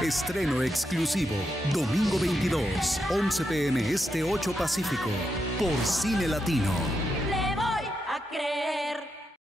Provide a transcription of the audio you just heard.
Estreno exclusivo, domingo 22, 11 pm este 8 Pacífico, por Cine Latino. Le voy a creer.